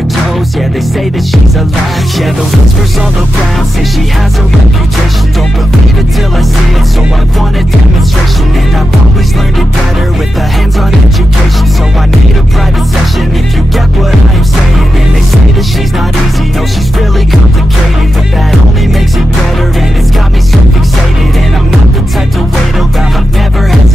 her toes, yeah they say that she's a latch Yeah the whispers all around. Say she has a reputation. Don't believe it till I see it, so I want a demonstration And I've always learned it better with a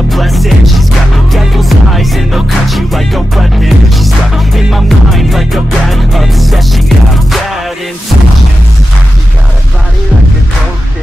a blessing. She's got the devil's eyes and they'll cut you like a weapon. She's stuck in my mind like a bad obsession. Got bad intentions She got a body like a coke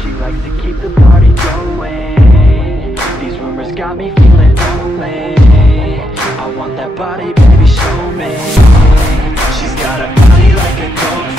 She likes to keep the party going. These rumors got me feeling lonely. I want that body, baby, show me. She's got a body like a coke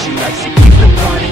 She likes to keep the party